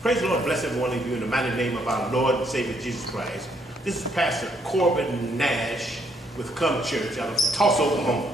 Praise the Lord, bless every one of you in the mighty name of our Lord and Savior Jesus Christ. This is Pastor Corbin Nash with Come Church out of Tulsa, Oklahoma.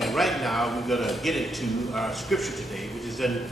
And right now we're going to get into our scripture today, which is in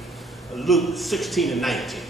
Luke 16 and 19.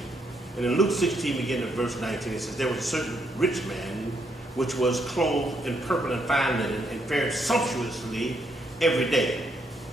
And in Luke 16, beginning at verse 19, it says, There was a certain rich man which was clothed in purple and fine linen and fared sumptuously every day.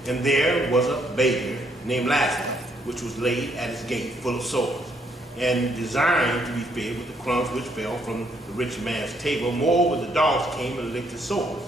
And there was a beggar named Lazarus, which was laid at his gate full of sores and designed to be fed with the crumbs which fell from the rich man's table. Moreover, the dogs came and licked his sores.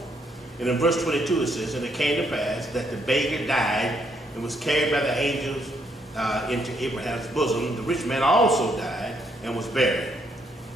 And in verse 22 it says, And it came to pass that the beggar died and was carried by the angels uh, into Abraham's bosom. The rich man also died and was buried.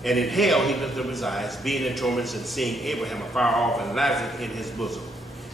And in hell he lifted up his eyes, being in torments and seeing Abraham afar off and Lazarus in his bosom.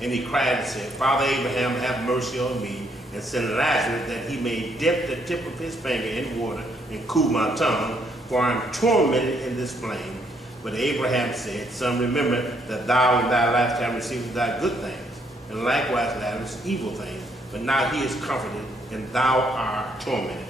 And he cried and said, Father Abraham, have mercy on me, and send Lazarus that he may dip the tip of his finger in water and cool my tongue, for I am tormented in this flame. But Abraham said, Son, remember that thou in thy lifetime receivest thy good things, and likewise Lazarus evil things. But now he is comforted, and thou art tormented.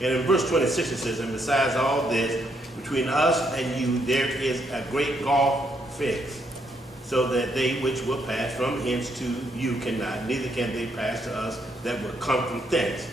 And in verse 26 it says, And besides all this, between us and you there is a great gulf fixed, so that they which will pass from hence to you cannot, neither can they pass to us that will come from thence.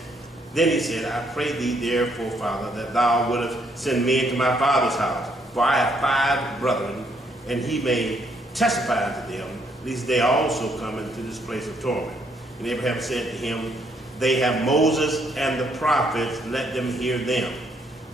Then he said, I pray thee therefore, Father, that thou wouldst send me into my father's house, for I have five brethren, and he may testify unto them, lest they also come into this place of torment. And Abraham said to him, They have Moses and the prophets, let them hear them.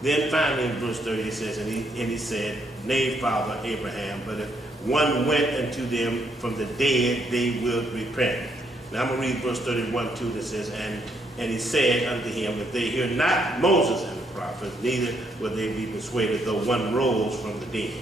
Then finally in verse 30 he says, and he, and he said, Nay, Father Abraham, but if one went unto them from the dead, they will repent. Now I'm going to read verse 31 too that says, And and he said unto him, If they hear not Moses and the prophets, neither will they be persuaded, though one rose from the dead.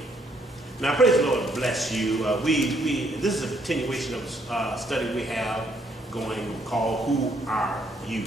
Now, praise the Lord, bless you. Uh, we, we, this is a continuation of uh, study we have going called Who Are You?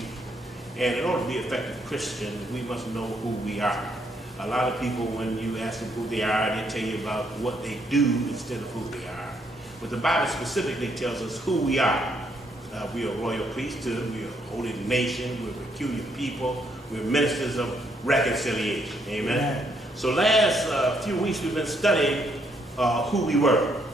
And in order to be effective Christians, we must know who we are. A lot of people, when you ask them who they are, they tell you about what they do instead of who they are. But the Bible specifically tells us who we are. Uh, we are royal priesthood, we are holy nation, we're peculiar people, we're ministers of reconciliation. Amen. Amen. So last uh, few weeks we've been studying uh, who we were.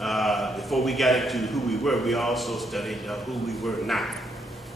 Uh, before we got into who we were, we also studied uh, who we were not.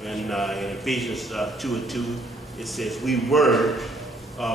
And uh, in Ephesians 2 and 2, it says, we were,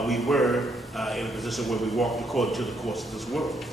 we were in a position where we walked according to the course of this world.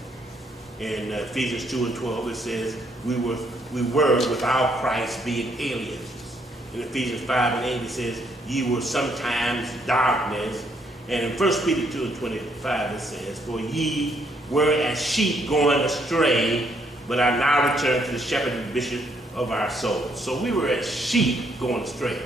In uh, Ephesians 2 and 12, it says, we were, we were without Christ being aliens. In Ephesians 5 and 8, it says, ye were sometimes darkness. And in 1 Peter 2 and 25, it says, for ye were as sheep going astray, but are now returned to the shepherd and bishop of our souls. So we were as sheep going astray.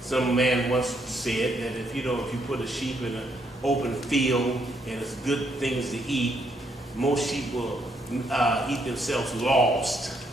Some man once said that if you know if you put a sheep in an open field and it's good things to eat, most sheep will uh, eat themselves lost.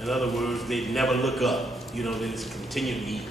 In other words, they never look up. You know, they just continue to eat.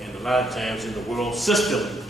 And a lot of times in the world system,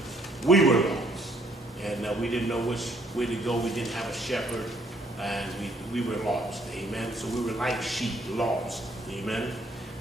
we were lost. And uh, we didn't know which way to go. We didn't have a shepherd. And we, we were lost. Amen. So we were like sheep, lost. Amen.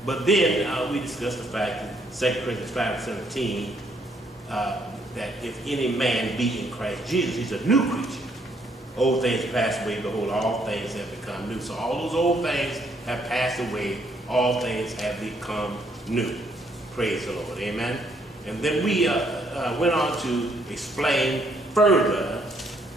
But then uh, we discussed the fact in 2 Corinthians 5 and 17 uh, that if any man be in Christ Jesus, he's a new creature. Old things passed away, behold, all things have become new. So all those old things have passed away, all things have become new. Praise the Lord, amen. And then we uh, uh, went on to explain further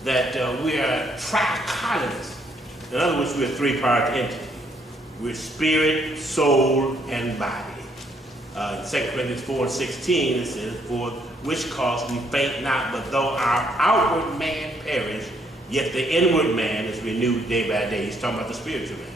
that uh, we are trichotomous. In other words, we're three-part entity. We're spirit, soul, and body. Uh, in 2 Corinthians 4 and 16, it says, For which cause we faint not, but though our outward man perish, Yet the inward man is renewed day by day. He's talking about the spiritual man.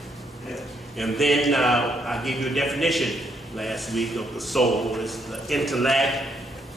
Yeah. And then uh, I gave you a definition last week of the soul. It's the intellect,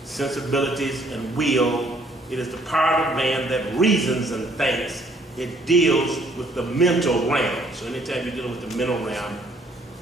sensibilities, and will. It is the part of man that reasons and thinks. It deals with the mental realm. So anytime you're dealing with the mental realm,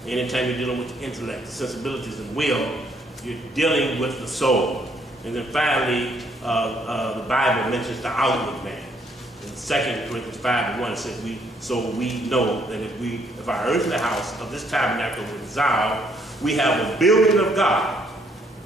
anytime you're dealing with the intellect, the sensibilities, and will, you're dealing with the soul. And then finally, uh, uh, the Bible mentions the outward man. Second Corinthians 5 and 1 says we so we know that if we if our earthly house of this tabernacle were dissolved, we have a building of God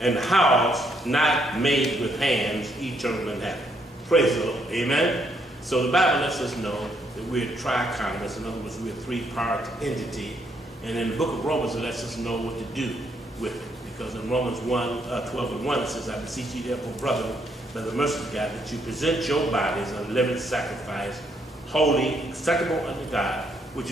and house not made with hands, eternal in heaven. Praise the Lord. Amen. So the Bible lets us know that we're trichotomous. In other words, we're a three-part entity. And in the book of Romans, it lets us know what to do with it. Because in Romans 1, uh, 12 and 1, it says, I beseech you therefore, brethren, by the mercy of God, that you present your bodies a living sacrifice, holy, acceptable unto God, which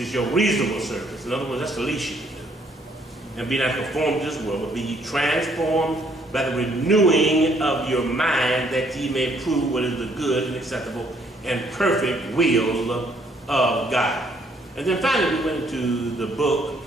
is your reasonable service. In other words, that's the least you can do. And be not conformed to this world, but be transformed by the renewing of your mind, that ye may prove what is the good and acceptable and perfect will of God. And then finally, we went into the book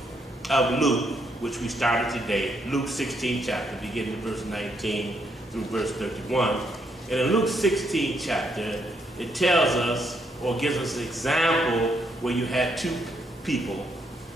of Luke, which we started today, Luke 16 chapter, beginning in verse 19 through verse 31. In Luke 16 chapter, it tells us or gives us an example where you had two people,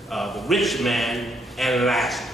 uh, the rich man and Lazarus.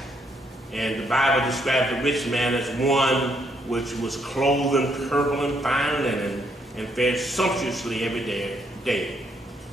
And the Bible describes the rich man as one which was clothed in purple and fine linen and fared sumptuously every day. day.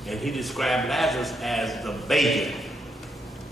And he described Lazarus as the beggar,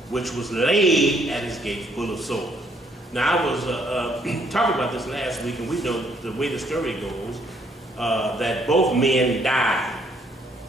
which was laid at his gate full of sores. Now, I was uh, uh, talking about this last week, and we know the way the story goes, uh, that both men died.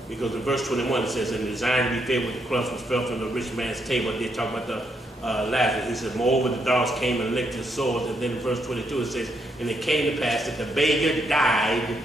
Because in verse 21 it says, And the design to be filled with the crumbs was fell from the rich man's table. They talk about the uh, Lazarus. He said, Moreover, the dogs came and licked his sores. And then in verse 22 it says, And it came to pass that the beggar died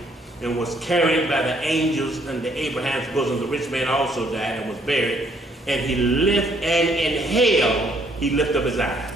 and was carried by the angels unto Abraham's bosom. The rich man also died and was buried. And he lived, and in hell he lifted up his eyes.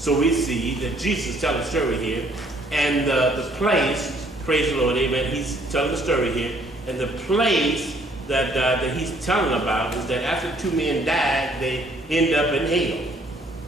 So we see that Jesus is telling a story here, and uh, the place, praise the Lord, amen, he's telling the story here, and the place that, uh, that he's telling about is that after two men died, they end up in hell.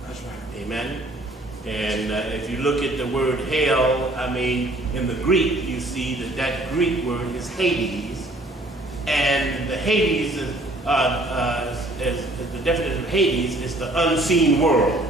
That's right. Amen. And uh, if you look at the word hell, I mean, in the Greek, you see that that Greek word is Hades. And the Hades, is, uh, uh, is, is the definition of Hades is the unseen world.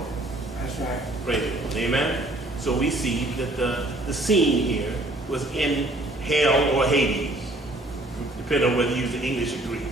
That's right. Praise the Lord. Amen. So we see that the, the scene here was in hell or Hades, depending on whether you use the English or Greek.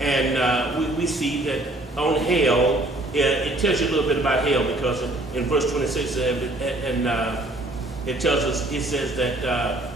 And uh, we, we see that on hell, it, it tells you a little bit about hell because in, verse 26, uh, and, and uh, it tells us, it says that, uh,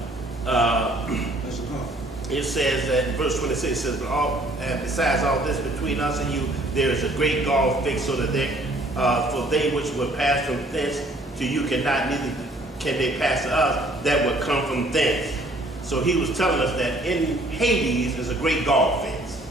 uh, it says that in verse 26, it says, but all, besides all this between us and you, there is a great gulf fixed so that they, uh, for they which will pass from thence to you cannot, neither can they pass to us that would come from thence. So he was telling us that in Hades is a great gulf fence.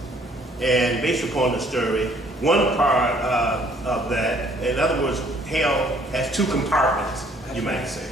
And based upon the story, one part uh, of that, in other words, hell has two compartments, you might say.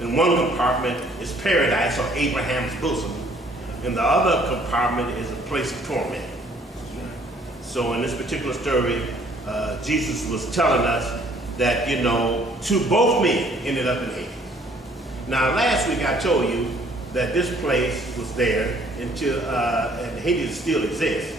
And one compartment is paradise or Abraham's bosom, and the other compartment is a place of torment. So in this particular story, uh, Jesus was telling us that, you know, two both men ended up in Hades. Now, last week I told you that this place was there until, uh, and Hades still exists.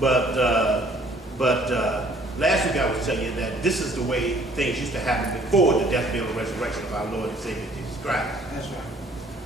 But, uh, but uh, last week I was telling you that this is the way things used to happen before the death, burial, and resurrection of our Lord and Savior Jesus Christ. That's right.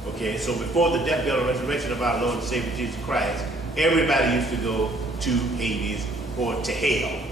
Okay, so before the death, burial, and resurrection of our Lord and Savior Jesus Christ, everybody used to go to Hades or to hell.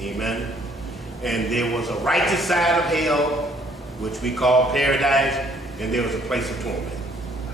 Amen. And there was a righteous side of hell, which we call paradise, and there was a place of torment.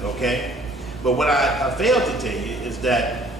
Okay? But what I, I failed to tell you is that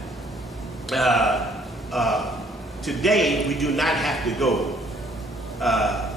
uh, uh, today we do not have to go uh,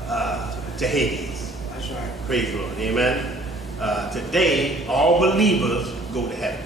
uh, to Hades. That's right. Praise the Lord. Amen. Uh, today, all believers go to heaven.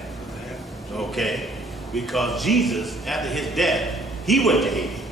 Okay? Because Jesus, after his death, he went to Hades.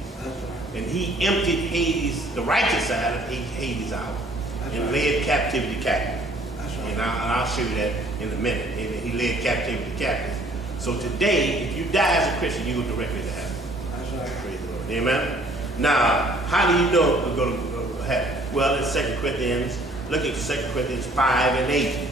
And he emptied Hades, the righteous side of Hades out, That's and right. led captivity captive. That's And right. I'll, and I'll show you that in a minute. And He led captivity captive. So today, if you die as a Christian, you go directly to heaven. That's right. Praise the Lord. Amen. Now, how do you know we're going to heaven? Well, in 2 Corinthians, look at 2 Corinthians 5 and 8.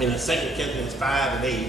In the 2 Corinthians 5 and 8,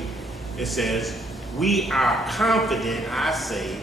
it says, We are confident, I say,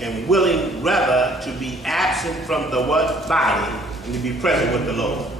and willing rather to be absent from the what body and to be present with the Lord.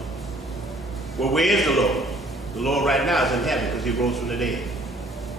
Well, where is the Lord? The Lord right now is in heaven because he rose from the dead.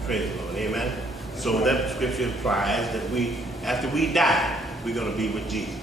Praise the Lord. Amen. So that scripture implies that we, after we die, we're going to be with Jesus.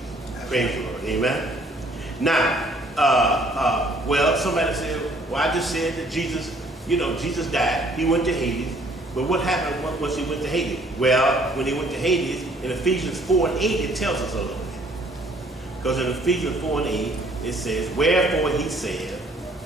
Praise the Lord. Amen. Now, uh, uh, well, somebody said, Well, I just said that Jesus, you know, Jesus died. He went to Hades. But what happened once he went to Hades? Well, when he went to Hades, in Ephesians 4 and 8, it tells us a little bit. Because in Ephesians 4 and 8, it says, Wherefore he said,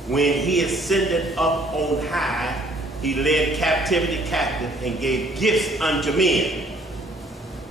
When he ascended up on high, he led captivity captive and gave gifts unto men.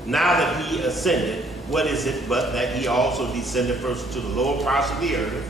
Now that he ascended, what is it but that he also descended first to the lower parts of the earth?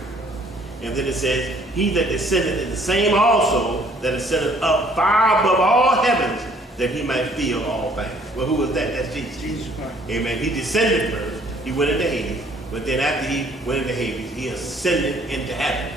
And then it says, He that descended is the same also that ascended up far above all that he might feel all things. Well, who was that? That's Jesus. Jesus Christ. Amen. He descended first. He went into Hades. But then after he went into Hades, he ascended into heaven.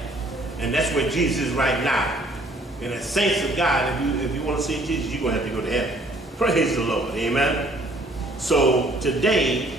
And that's where Jesus is right now. And as saints of God, if you, if you want to see Jesus, you're going to have to go to heaven. Praise the Lord. Amen. So today,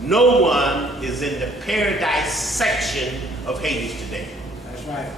no one is in the paradise section of Hades today. That's right.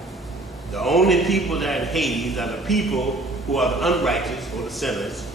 The only people that are in Hades are the people who are the unrighteous or the sinners.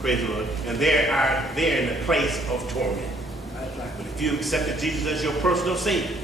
Praise the Lord. And they are there in the place of torment. But if you accepted Jesus as your personal Savior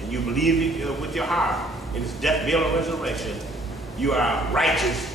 and you believe uh, with your heart in His death, burial, and resurrection, you are righteous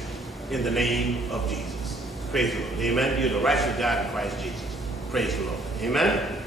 in the name of Jesus. Praise the Lord. Amen. You're the righteous God in Christ Jesus. Praise the Lord. Amen.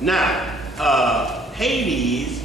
Now, uh, Hades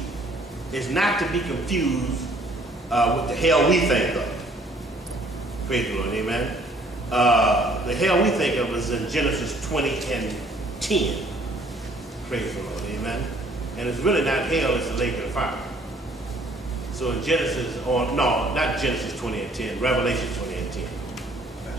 is not to be confused uh, the hell we think of. Praise the Lord. Amen. Uh, the hell we think of is in Genesis 20 and 10. Praise the Lord. Amen. And it's really not hell, it's the lake of fire. So in Genesis, or no, not Genesis 20 and 10, Revelation 20 and 10.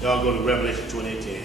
Y'all go to Revelation 20 and 10.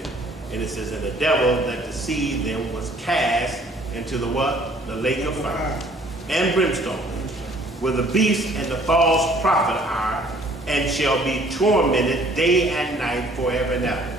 And it says, And the devil that deceived them was cast into the what? The lake of fire and brimstone, where the beast and the false prophet are, and shall be tormented day and night forever and ever.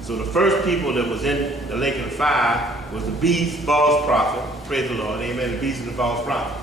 So the first people that was in the lake of fire was the beast, false prophet. Praise the Lord. Amen. The beast and the false prophet.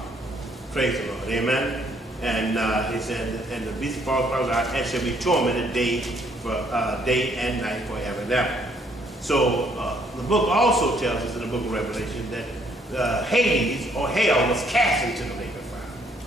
Praise the Lord. Amen. And uh, he said, and the beast and false prophet are, and shall be tormented day for uh, day and night forever and ever. So uh, the book also tells us in the book of Revelation that uh, Hades or hell was cast into the lake.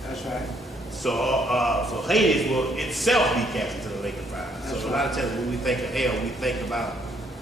That's right. So, uh, so Hades will itself be cast into the lake of fire. That's so a lot of times when we think of hell, we think about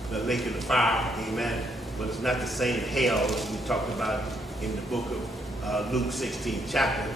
the lake of the fire, amen. But it's not the same hell as we talked about in the book of uh, Luke 16 chapter.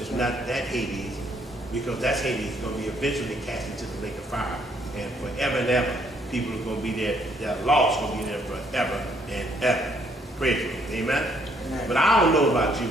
It's not that Hades, because that's Hades going to be eventually cast into the lake of fire. And forever and ever, people are going to be there, they're lost going to be there forever and ever. Praise Lord, amen. Amen. But I don't know about you.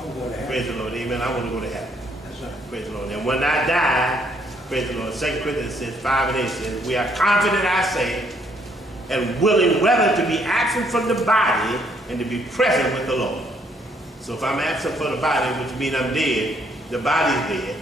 I will go to heaven. Praise the Lord, amen. I want to go to heaven. That's right. Praise the Lord. And when I die, praise the Lord, 2 Corinthians says 5 and 8 says, We are confident, I say, and willing whether to be absent from the body and to be present with the Lord. So if I'm absent from the body, which means I'm dead, the body's dead.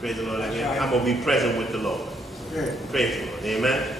Praise the Lord. Again, I'm going to be present with the Lord. Praise the Lord. Amen.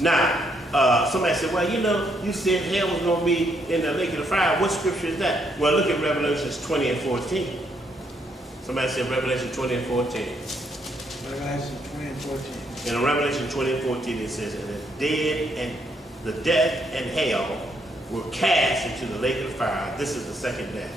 Now, uh, somebody said, well, you know, you said hell was going to be in the lake of the fire. What scripture is that? Well, look at Revelations 20 and 14. Somebody said Revelation 20 and 14. Revelation 20 and 14. In Revelation 20 and 14, it says, and the dead and the death and hell were cast into the lake of fire. This is the second death.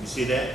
You see that?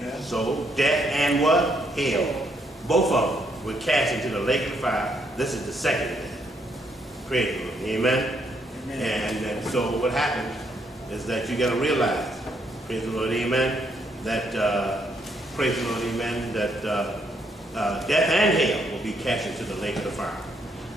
Yes. So death and what? Hell. Both of them were cast into the lake of fire. This is the second death. Praise. Amen. Amen. And, and so what happens is that you got to realize, praise the Lord, amen, that, uh, praise the Lord, amen, that uh, uh, death and hell will be cast into the lake of the fire.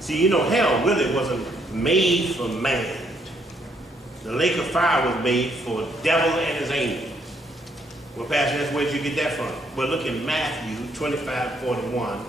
See, you know, hell really wasn't made for man. The lake of fire was made for devil and his angels. Well, Pastor, that's where you get that from. Well, look in Matthew 25, 41.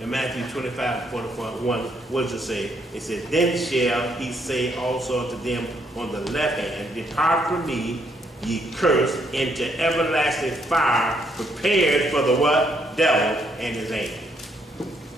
In Matthew 25, 41, what does it say? It says, Then shall he say also to them on the left hand, Depart from me, ye cursed, into everlasting fire, prepared for the what? Devil and his angels.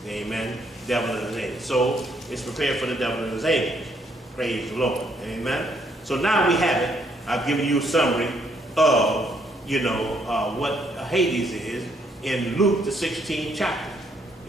Amen. Devil and his angels. So it's prepared for the devil and his angels. Praise the Lord. Amen. So now we have it. I've given you a summary of, you know, uh, what Hades is in Luke the 16th chapter.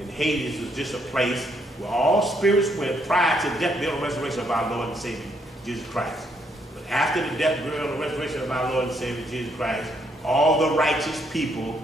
And Hades is just a place where all spirits went prior to the death, burial, and resurrection of our Lord and Savior, Jesus Christ. But after the death, burial, and resurrection of our Lord and Savior, Jesus Christ, all the righteous people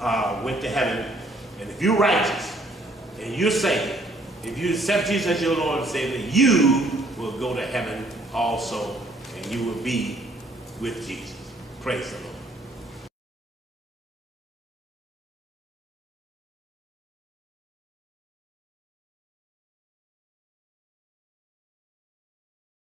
uh, went to heaven. And if you're righteous and you're saved, if you accept Jesus as your Lord and Savior, you will go to heaven also, and you will be with Jesus. Praise the Lord.